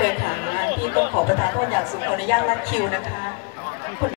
เคยค่ะพี่ต้องขอประทานโทษอย่างสูงขออนุญาตรัดคิวนะคะ